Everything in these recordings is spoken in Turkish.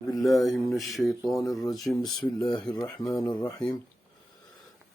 بالله من الشيطان الرجيم بسم الله الرحمن الرحيم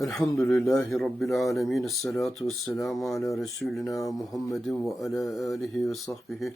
الحمد لله رب العالمين الصلاة والسلام على رسولنا محمد وعلى آله وصحبه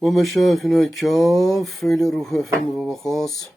ومشايخنا كافة إلى روح أفهم وخاص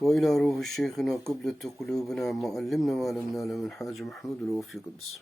وإلى روح الشيخنا قبلة قلوبنا معلمنا ما لم نعلم الحاج محمود الوفي قدس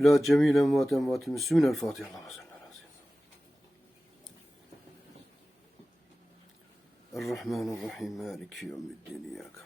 إلى جميع أموات أموات المسلمين الفاتحة اللهم صل Errahmanirrahim. Maliki yevmiddin. İyyâke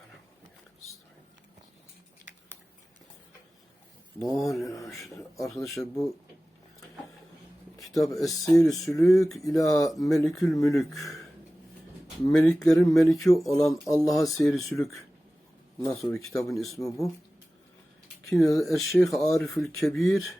Arkadaşlar bu kitap Esir-i Sülük ila Melikül Mülük Meliklerin meliki olan Allah'a seyri sülük Ondan sonra kitabın ismi bu. Kine Eşşeyh Arifül Kebir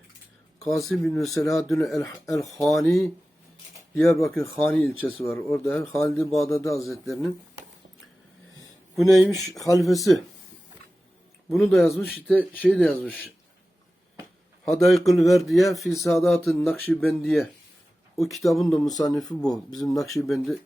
Kasım bin Selahaddin El-Hani Diyarbakır Hani ilçesi var. Orada Halid-i Bağdadi Hazretleri'nin bu neymiş? Halifesi. Bunu da yazmış. işte şey de yazmış. Hadayıkıl Verdiye fi Sadatın Nakşibendiye. O kitabın da musannifi bu. Bizim Nakşibendi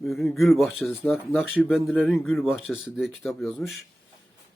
Gül Bahçesi. Nak- Nakşibendilerin Gül Bahçesi diye kitap yazmış.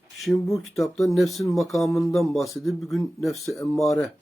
Şimdi bu kitapta nefsin makamından bahsediyor. Bugün nefsi emmare.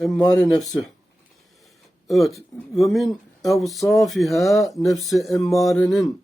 Emmare nefsi. Evet. Ve min evsafiha nefsi emmarenin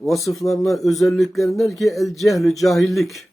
vasıflarına özelliklerinden ki el cehlü cahillik.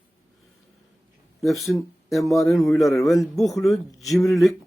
Nefsin emmarenin huyları. Vel buhlu cimrilik.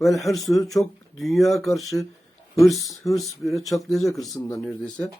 Vel hırsı çok dünya karşı hırs, hırs bile çatlayacak hırsından neredeyse.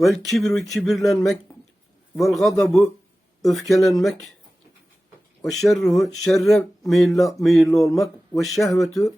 Vel kibru kibirlenmek. Vel gadabu öfkelenmek. Ve şerruhu şerre meyilli, meyilli olmak. Ve şehvetu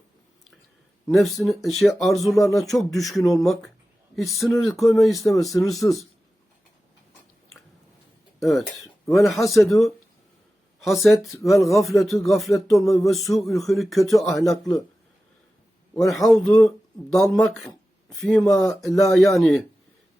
nefsinin şey arzularına çok düşkün olmak. Hiç sınır koymayı istemez. Sınırsız. Evet. Vel hasedu haset vel gafletu gaflette olmak ve su'ül hülü kötü ahlaklı. Vel havdu dalmak fima la yani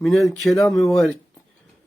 minel kelami ve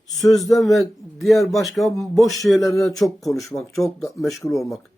sözden ve diğer başka boş şeylerden çok konuşmak, çok meşgul olmak.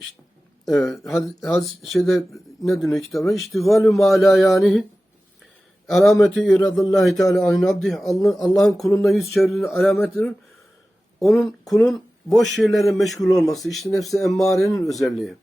İşte, evet, had, had, şeyde ne deniyor kitabda? İştigalü ma la yani alameti iradallahi teala an abdi Allah- Allah'ın kulunda yüz çevirdiğinin alametidir. Onun kulun boş şeylere meşgul olması. işte nefsi emmarenin özelliği.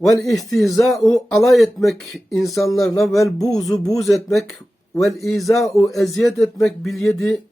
Vel istihza'u alay etmek insanlarla vel buzu buz etmek vel iza'u eziyet etmek bil yedi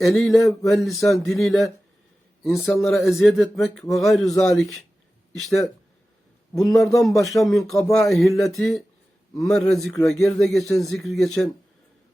eliyle ve lisan diliyle insanlara eziyet etmek ve gayrı zalik işte bunlardan başka min kaba'i hilleti merre zikre geride geçen zikri geçen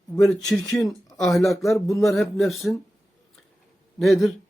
böyle çirkin ahlaklar bunlar hep nefsin nedir?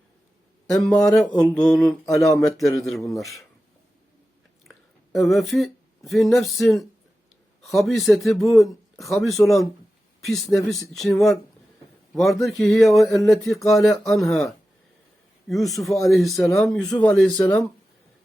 Emmare olduğunun alametleridir bunlar. E, Ve fi, fi nefsin habiseti bu habis olan pis nefis için var vardır ki hiye o elleti kale anha Yusuf aleyhisselam Yusuf aleyhisselam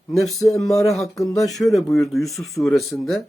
nefsi emmare hakkında şöyle buyurdu Yusuf suresinde.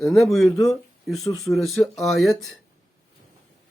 E, ne buyurdu? Yusuf suresi ayet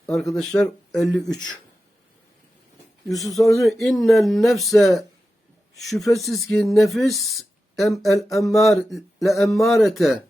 arkadaşlar 53. Yusuf suresi innel nefse şüphesiz ki nefis em el emmar le emmarete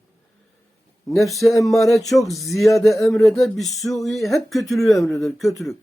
nefse emmare çok ziyade emreder bir su'i hep kötülüğü emreder kötülük.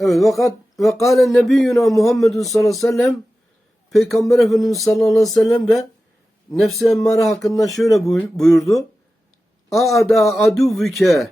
Evet vakat ve kâle nebiyyuna Muhammedun sallallahu aleyhi ve sellem Peygamber Efendimiz sallallahu aleyhi ve sellem de nefsi emmare hakkında şöyle buy- buyurdu. Aada aduvvike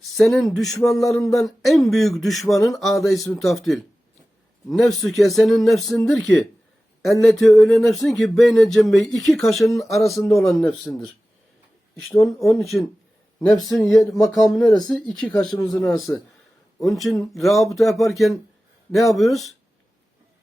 senin düşmanlarından en büyük düşmanın A'da ismi taftil. Nefsüke senin nefsindir ki elleti öyle nefsin ki beyne cembeyi iki kaşının arasında olan nefsindir. İşte onun, onun için nefsin yer, makamı neresi? İki kaşımızın arası. Onun için rabıta yaparken ne yapıyoruz?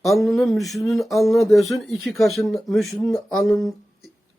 Alnının mürşidinin alnına diyorsun. iki kaşın mürşidinin alnının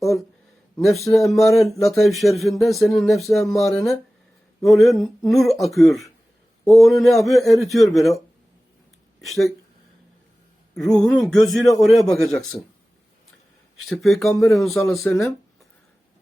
o nefsine emmare latayf şerifinden senin nefsine emmarene ne oluyor? Nur akıyor. O onu ne yapıyor? Eritiyor böyle. İşte ruhunun gözüyle oraya bakacaksın. İşte Peygamber Efendimiz sallallahu aleyhi ve sellem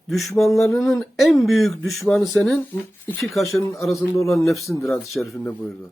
düşmanlarının en büyük düşmanı senin iki kaşının arasında olan nefsindir hadis-i şerifinde buyurdu.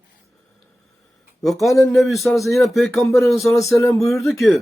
Ve kâlen nebi sallallahu aleyhi ve sellem yine Peygamber sallallahu aleyhi ve sellem buyurdu ki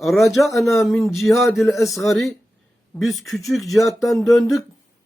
Raca'na min cihadil esgari biz küçük cihattan döndük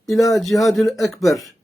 ila cihadil ekber.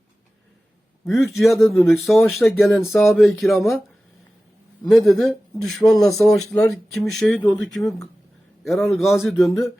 Büyük cihada döndük. Savaşta gelen sahabe-i kirama ne dedi? Düşmanla savaştılar. Kimi şehit oldu, kimi yaralı gazi döndü.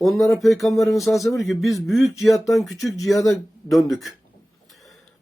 Onlara Peygamberimiz sallallahu aleyhi ve sellem ki biz büyük cihattan küçük cihada döndük.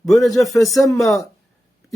Böylece fesemma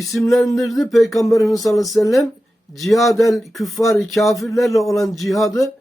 isimlendirdi Peygamberimiz sallallahu aleyhi ve sellem cihadel küffar kafirlerle olan cihadı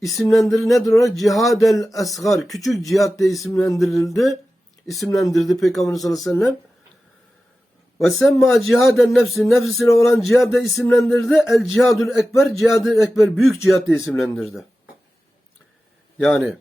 isimlendirir nedir olarak? Cihadel asgar küçük cihat diye isimlendirildi. İsimlendirdi Peygamberimiz sallallahu aleyhi ve sellem. Ve semma cihaden nefsi nefsiyle olan cihad da isimlendirdi. El cihadül ekber cihadül ekber büyük cihad diye isimlendirdi. Yani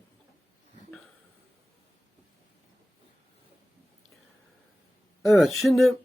Evet şimdi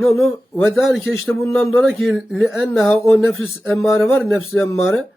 ne olur? Ve zalike işte bundan dolayı ki li enneha o nefis emmare var nefsi emmare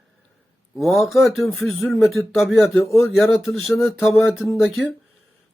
vakatun fi zulmeti tabiatı o yaratılışının tabiatındaki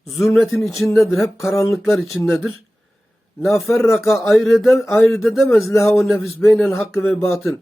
zulmetin içindedir. Hep karanlıklar içindedir. La ferraka ayırt, ede, ayırt edemez leha o nefis beynel hakkı ve batıl.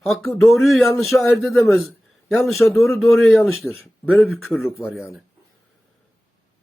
Hakkı, doğruyu yanlışa ayırt edemez. Yanlışa doğru, doğruya yanlıştır. Böyle bir körlük var yani.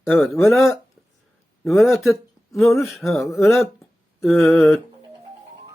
Evet. Ve la ne olur? Ha, ve la e,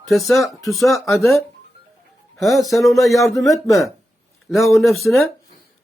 tesa, tusaade ha, sen ona yardım etme. La o nefsine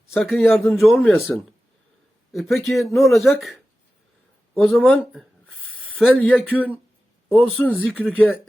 sakın yardımcı olmayasın. E peki ne olacak? O zaman fel yekün olsun zikrüke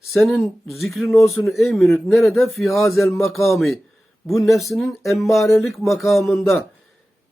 senin zikrin olsun ey mürid nerede fi hazel makami bu nefsinin emmarelik makamında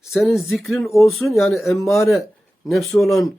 senin zikrin olsun yani emmare nefsi olan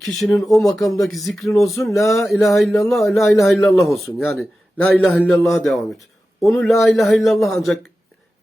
kişinin o makamdaki zikrin olsun la ilahe illallah la ilahe illallah olsun. Yani la ilahe illallah devam et. Onu la ilahe illallah ancak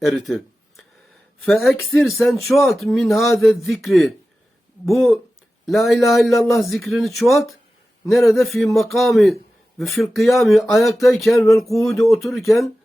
eritir. Fe eksir sen çoğalt min hade zikri. Bu la ilahe illallah zikrini çoğalt. Nerede? Fi makami ve fil kıyami ayaktayken ve kuudu otururken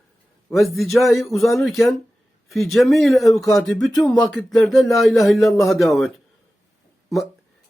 ve zdicai uzanırken fi cemil evkati bütün vakitlerde la ilahe illallah'a devam et.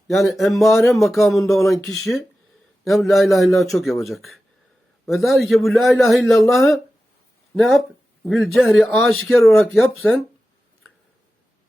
Yani emmare makamında olan kişi yani la ilahe illallah çok yapacak. Ve der ki bu la ilahe illallah'ı ne yap? Bil cehri aşikar olarak yap sen.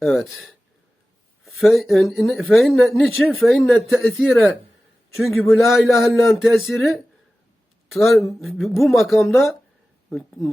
Evet. Fe, in- fe inne, niçin? Fe inne te'thire çünkü bu la ilahe illallah'ın tesiri bu makamda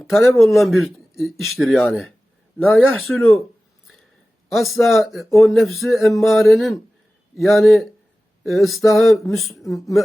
talep olunan bir iştir yani. La yahsulu asla o nefsi emmarenin yani e, ıslahı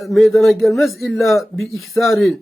meydana gelmez illa bir iktari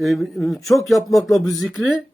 e, çok yapmakla bu zikri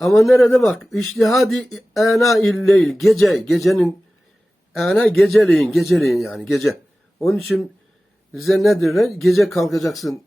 ama nerede bak iştihadi ana illeyl gece gecenin ana geceleyin geceleyin yani gece. Onun için bize ne derler? Gece kalkacaksın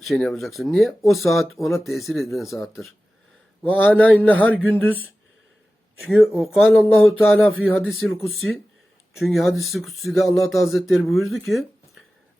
şeyini yapacaksın. Niye? O saat ona tesir eden saattir. Ve ana inne her gündüz çünkü o kal Allahu Teala fi hadisil kutsi çünkü hadisi kutsi'de Allah Hazretleri buyurdu ki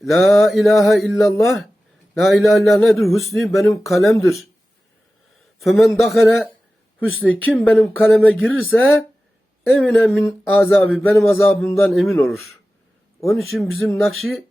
La ilahe illallah La ilahe illallah nedir? Hüsnü benim kalemdir. Femen dakale hüsnü kim benim kaleme girirse emine min azabi benim azabımdan emin olur. Onun için bizim Nakşi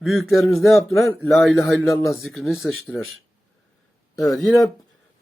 büyüklerimiz ne yaptılar? La ilahe illallah zikrini seçtiler. Evet yine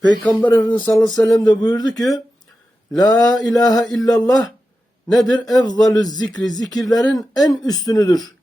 Peygamber Efendimiz sallallahu aleyhi ve sellem de buyurdu ki La ilahe illallah nedir? Efzalü zikri zikirlerin en üstünüdür.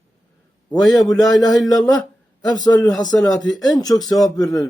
Ve bu la ilahe illallah efsalül hasenati en çok sevap verilir.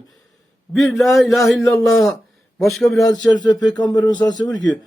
Bir la ilahe illallah başka bir hadis-i şerifte Peygamberimiz sallallahu aleyhi ve sellem diyor ki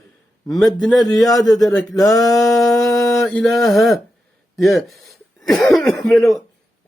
Medine riyad ederek la ilahe diye böyle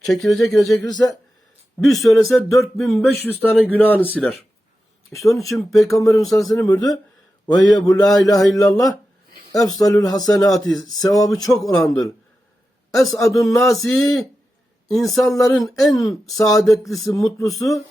çekilecek çekilirse bir söylese 4500 tane günahını siler. İşte onun için Peygamberimiz sallallahu aleyhi ve sellem buyurdu. Ve bu la ilahe illallah efsalül hasenati sevabı çok olandır. Es'adun nasi insanların en saadetlisi, mutlusu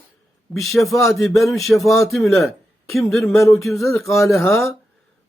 bir şefaati, benim şefaatim ile kimdir? Men o kimsedir? Kaleha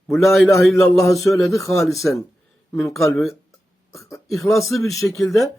bu la ilahe illallah'ı söyledi halisen min kalbi. İhlaslı bir şekilde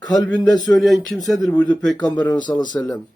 kalbinde söyleyen kimsedir buyurdu Peygamberimiz sallallahu aleyhi ve sellem.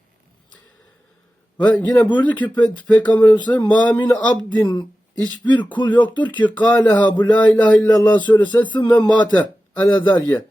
Ve yine buyurdu ki Pe Peygamberimiz ma min abdin hiçbir kul yoktur ki kâleha bu la ilahe illallah söylese thumme mate ala zâliye.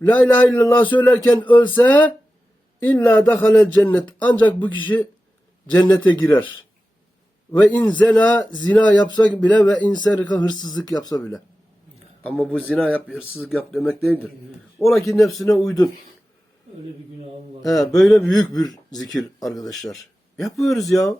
La ilahe illallah söylerken ölse illa dahalel cennet. Ancak bu kişi cennete girer. Ve in zena zina yapsa bile ve in serika hırsızlık yapsa bile. Ama bu zina yap, hırsızlık yap demek değildir. Ola ki nefsine uydun. Öyle bir günahım var. He, böyle büyük bir zikir arkadaşlar. Yapıyoruz ya.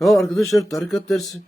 Ya arkadaşlar tarikat dersi.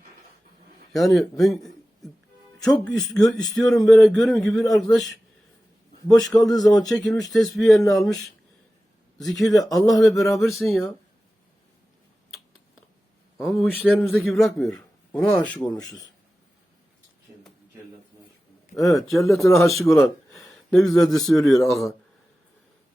Yani ben çok istiyorum böyle görüm gibi bir arkadaş boş kaldığı zaman çekilmiş tesbih eline almış. Zikirle Allah'la berabersin ya. Ama bu işlerimizdeki bırakmıyor. Ona aşık olmuşuz. Evet, cellatına aşık olan. Ne güzel de söylüyor aga.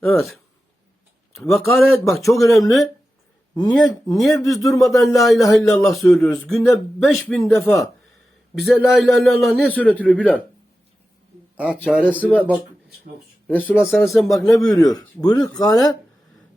Evet. Ve kâle bak çok önemli. Niye niye biz durmadan la ilahe illallah söylüyoruz? Günde 5000 defa. Bize la ilahe illallah niye söyletiliyor Bilal? Ha çaresi var. Bak. Resulullah sallallahu aleyhi bak ne buyuruyor? Buyuruyor kâle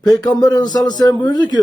Peygamber sallallahu aleyhi ve sellem buyurdu ki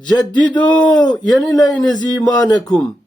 Ceddidu yenileyiniz imanekum.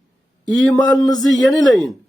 İmanınızı yenileyin.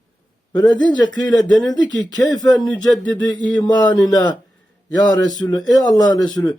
Böyle deyince kıyle denildi ki keyfe nüceddidu imanina ya Resulü ey Allah'ın Resulü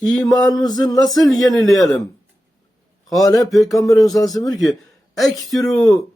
imanımızı nasıl yenileyelim? Kale ve sellem buyuruyor ki ektiru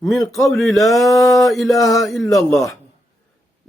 min kavli la ilahe illallah.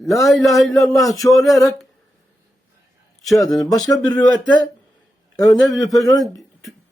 La ilahe illallah çoğalayarak çoğaldınız. Başka bir rivayette e, ne diyor Peygamber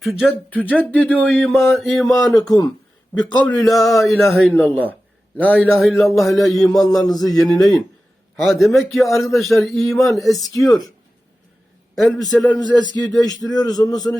Tüced- tüceddidu iman, imanukum bi kavli la ilahe illallah. La ilahe illallah ile imanlarınızı yenileyin. Ha demek ki arkadaşlar iman eskiyor. Elbiselerimizi eskiyi değiştiriyoruz. Ondan sonra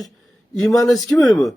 iman eskimiyor mu?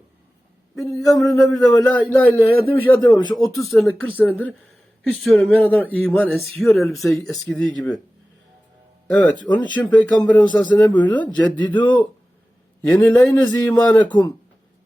Bir ömründe bir defa la ilahe illallah demiş ya dememiş. 30 sene 40 senedir hiç söylemeyen adam iman eskiyor elbise eskidiği gibi. Evet onun için Peygamberimiz sallallahu aleyhi ve sellem buyurdu. Ceddidu yenileyiniz imanekum.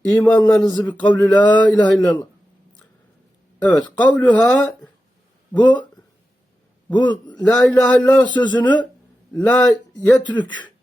İmanlarınızı bir kavli la ilahe illallah. Evet kavluha bu bu la ilahe illallah sözünü la yetrük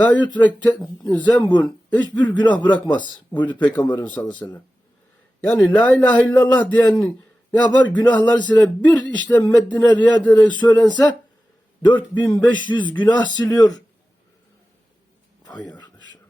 la yutrek zembun hiçbir günah bırakmaz buyurdu Peygamberimiz sallallahu aleyhi ve sellem. Yani la ilahe illallah diyen ne yapar? Günahları siler. Bir işte meddine riayet ederek söylense 4500 günah siliyor. Vay arkadaşlar.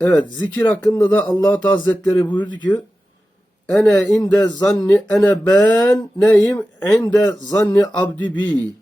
Evet zikir hakkında da Allah Teala Hazretleri buyurdu ki Ene inde zanni ene ben neyim inde zanni abdi bi.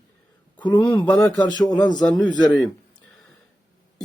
Kulumun bana karşı olan zannı üzereyim.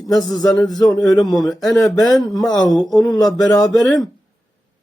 Nasıl zannedilse onu öyle muamele. Ene ben ma'hu onunla beraberim.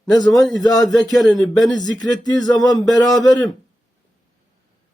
Ne zaman? İzâ zekerini beni zikrettiği zaman beraberim.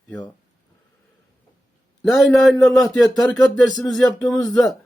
Ya. La ilahe illallah diye tarikat dersimizi yaptığımızda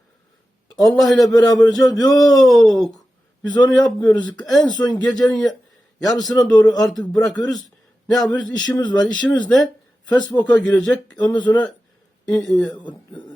Allah ile beraber olacağız. Yok. Biz onu yapmıyoruz. En son gecenin ya- yarısına doğru artık bırakıyoruz. Ne yapıyoruz? İşimiz var. İşimiz ne? Facebook'a girecek. Ondan sonra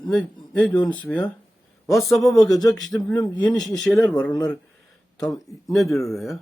ne, neydi onun ismi ya? WhatsApp'a bakacak. İşte bilmem yeni şeyler var. Onlar tam ne diyor oraya?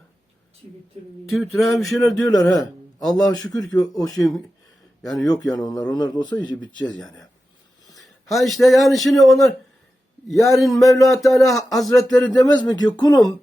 Twitter'ın Twitter'a bir şeyler diyorlar ha. Allah'a şükür ki o şey yani yok yani onlar. Onlar da olsa iyice biteceğiz yani. Ha işte yani şimdi onlar yarın Mevla Teala Hazretleri demez mi ki kulum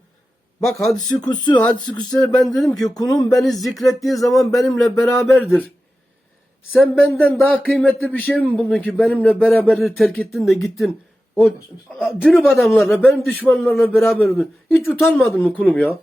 bak hadisi kutsu hadisi kutsu'da ben dedim ki kulum beni zikrettiği zaman benimle beraberdir. Sen benden daha kıymetli bir şey mi buldun ki benimle beraberliği terk ettin de gittin o cünüp adamlarla benim düşmanlarla beraber oldun. Hiç utanmadın mı kulum ya?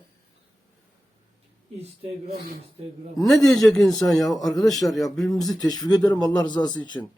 Instagram, Instagram. Ne diyecek insan ya? Arkadaşlar ya birbirimizi teşvik ederim Allah rızası için.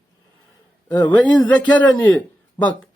E, Ve in zekereni bak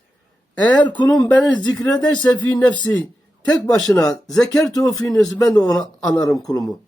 eğer kulum beni zikrederse fi nefsi tek başına zekertu fi nefsi ben de ona anarım kulumu.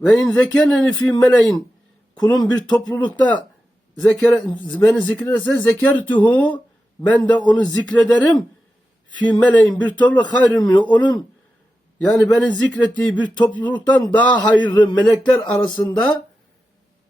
Ve in zekereni fi meleğin kulum bir toplulukta zekere, beni zikrederse zekertuhu ben de onu zikrederim fi meleğin bir topluluk hayrın minhu. onun yani beni zikrettiği bir topluluktan daha hayırlı melekler arasında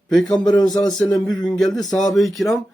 Peygamberimiz sallallahu aleyhi ve sellem bir gün geldi. Sahabe-i kiram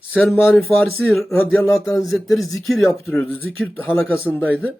Selman-ı Farisi radıyallahu anh hazretleri zikir yaptırıyordu. Zikir halakasındaydı.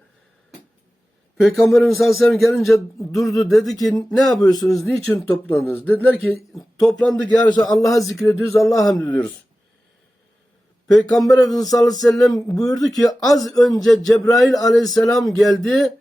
Peygamberimiz sallallahu aleyhi ve sellem gelince durdu dedi ki ne yapıyorsunuz? Niçin toplandınız? Dediler ki toplandık ya Allah'a zikrediyoruz Allah'a hamd ediyoruz. Peygamber Efendimiz sallallahu aleyhi ve sellem buyurdu ki az önce Cebrail aleyhisselam geldi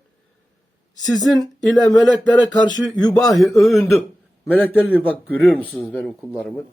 sizin ile meleklere karşı yubahi övündü. Melekler diyor bak görüyor musunuz benim kullarımı?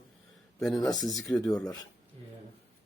Beni nasıl zikrediyorlar.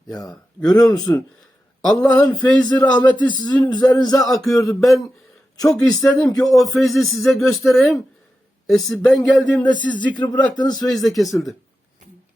Ya görüyor musun? Allah'ın feyzi rahmeti sizin üzerinize akıyordu. Ben çok istedim ki o feyzi size göstereyim. E ben geldiğimde siz zikri bıraktınız feyiz de kesildi.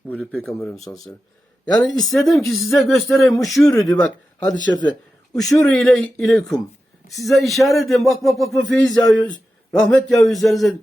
Buyuruyor Peygamberimiz sallallahu aleyhi ve sellem. Yani istedim ki size göstereyim uşuruydu bak hadis-i şerifte. Uşuru ile ileykum. Size işaret edin bak bak bak bak feyiz yağıyor. Rahmet yağıyor üzerinize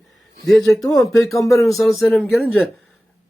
diyecektim ama Peygamberimiz sallallahu aleyhi ve sellem gelince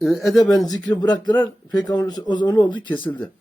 e, edeben zikri bıraktılar. Peygamberimiz o zaman ne oldu? Kesildi.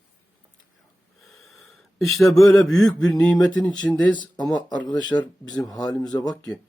İşte böyle büyük bir nimetin içindeyiz ama arkadaşlar bizim halimize bak ki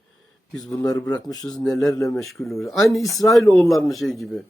biz bunları bırakmışız nelerle meşgul. Aynı İsrailoğullarının şey gibi.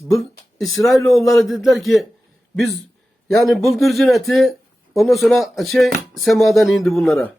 Bu İsrailoğulları dediler ki biz yani bıldırcın eti ondan sonra şey semadan indi bunlara.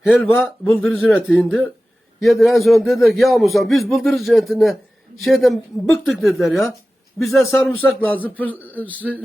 Helva bıldırcın eti indi. Yediler en son dediler ki ya Musa biz bıldırcın etine şeyden bıktık dediler ya. Bize sarımsak lazım, pır,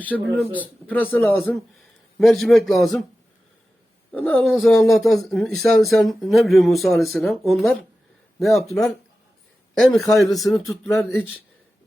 şey, bilmem, pırasa lazım, mercimek lazım. Ondan sonra Allah Teala- İsa Aleyhisselam ne biliyor Musa Aleyhisselam? Onlar ne yaptılar? En hayırlısını tuttular. Hiç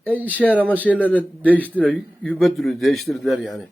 en işe yarama şeyleri değiştirdiler. Yübedülü değiştirdiler yani.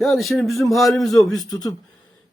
Yani şimdi bizim halimiz o. Biz tutup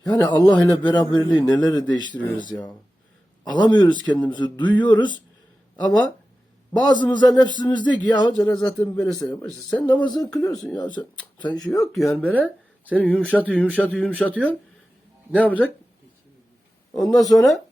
yani Allah ile beraberliği neleri değiştiriyoruz ya. Alamıyoruz kendimizi. Duyuyoruz ama bazımıza nefsimiz diyor ki ya hoca zaten böyle selam. İşte sen namazını kılıyorsun ya. Sen, sen işi yok ki yani böyle. Seni yumuşatıyor, yumuşatıyor, yumuşatıyor. Ne yapacak? Ondan sonra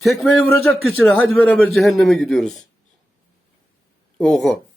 tekmeyi vuracak kıçına. Hadi beraber cehenneme gidiyoruz. Oho.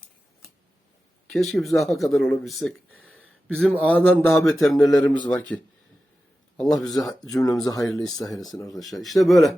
Keşke biz aha kadar olabilsek. Bizim ağdan daha beter nelerimiz var ki. Allah bize cümlemize hayırlı ıslah eylesin arkadaşlar. İşte böyle.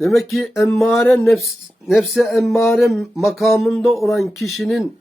Demek ki emmare nefs, nefse emmare makamında olan kişinin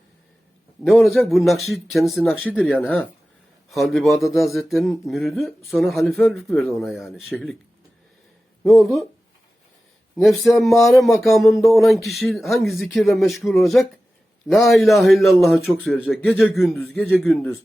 ne olacak? Bu nakşi, kendisi nakşidir yani ha. Halid Bağdadi Hazretleri'nin müridi sonra halifelik verdi ona yani şeyhlik. Ne oldu? Nefse emmare makamında olan kişi hangi zikirle meşgul olacak? La ilahe illallah'ı çok söyleyecek. Gece gündüz, gece gündüz.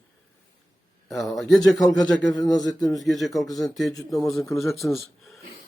Ya, gece kalkacak Efendimiz Hazretlerimiz gece kalkacaksınız, teheccüd namazını kılacaksınız.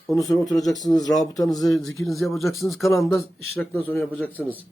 Ondan sonra oturacaksınız, rabıtanızı, zikrinizi yapacaksınız. Kalan da işraktan sonra yapacaksınız.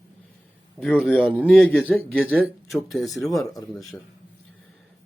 Diyordu yani. Niye gece? Gece çok tesiri var arkadaşlar.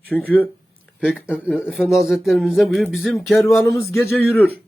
Çünkü pek e- e- Efendi Hazretlerimizden buyuruyor. Bizim kervanımız gece yürür.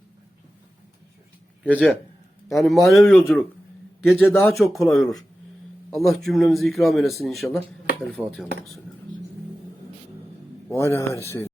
Gece. Yani manevi yolculuk. Gece daha çok kolay olur. Allah cümlemizi ikram eylesin inşallah. El Fatiha. Ve ala aleyhi